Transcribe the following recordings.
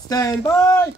Stand by!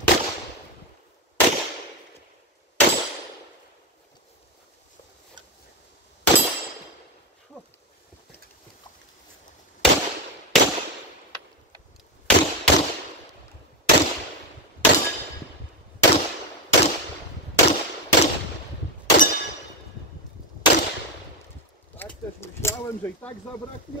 Też myślałem, że i tak zabraknie.